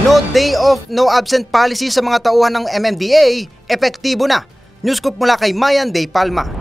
No day off, no absent policy sa mga tauhan ng MMDA, epektibo na. Newscoop mula kay Mayan Day Palma.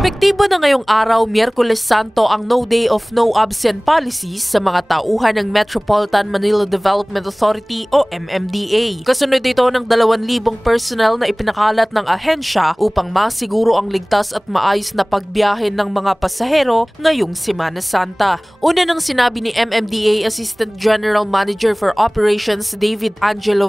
Epektibo na ngayong araw, Miyerkules Santo, ang No Day of No Absent policies sa mga tauhan ng Metropolitan Manila Development Authority o MMDA. Kasunod ito ng 2,000 personnel na ipinakalat ng ahensya upang masiguro ang ligtas at maayos na pagbiyahe ng mga pasahero ngayong Semana Santa. Una nang sinabi ni MMDA Assistant General Manager for Operations David Angelo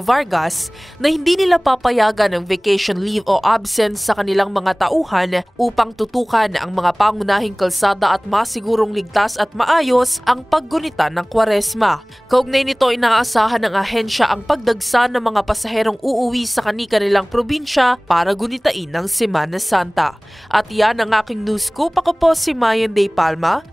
Vargas na hindi nila papayagan ng vacation leave o absence sa kanilang mga tauhan upang tutukan ang mga pangunahing kalsada at masigurong ligtas at maayos ang paggunita ng kwaresma. Kaugnay nito inaasahan ng ahensya ang pagdagsa ng mga pasaherong uuwi sa kani-kanilang probinsya para gunitain ng Semana Santa. At yan ang aking news scoop. Ako po si Mayan Day Palma,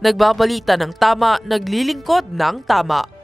nagbabalita ng tama, naglilingkod ng tama.